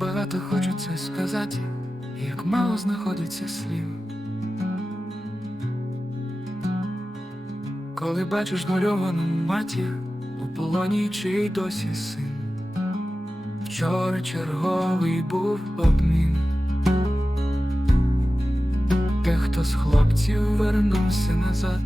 багато хочеться сказати, як мало знаходиться слів. Коли бачиш горьовану матір у полоні чий досі син. Вчора черговий був обмін. Дехто з хлопців вернувся назад.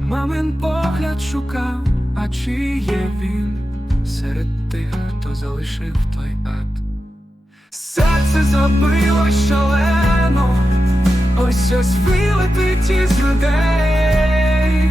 Мамин погляд шукав, а чи є він серед тих, хто залишив той ад. Серце забило шалено, ось ось вилетить із людей,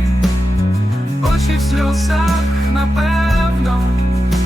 очі в сльозах, напевно,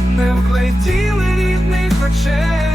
не вгледіли рідних очей,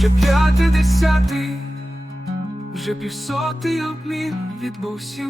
вже п'ятидесятий, вже півсотий обмін відбувся.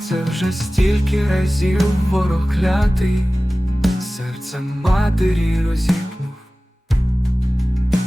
Це вже стільки разів ворог клятий, серце матері розіпнув.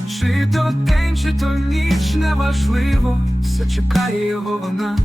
Чи то день, чи то ніч неважливо, все чекає його вона.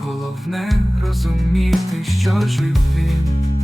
Головне розуміти, що жив він,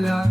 Кремля,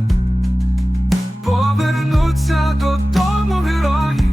повернуться додому герої,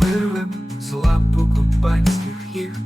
вирвем з лап окупантських їх.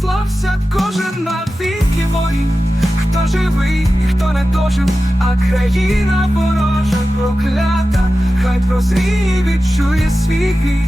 Слався кожен на віки воїн, хто живий і хто не дожив, а країна ворожа проклята, хай прозріє, відчує свій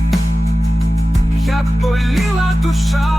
як боліла душа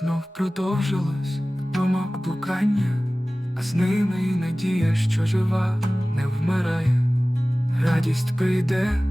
Знов продовжилось думок блукання, а з ними і надія, що жива, не вмирає. Радість прийде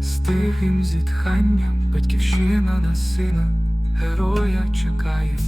з тихим зітханням, батьківщина на сина, героя чекає.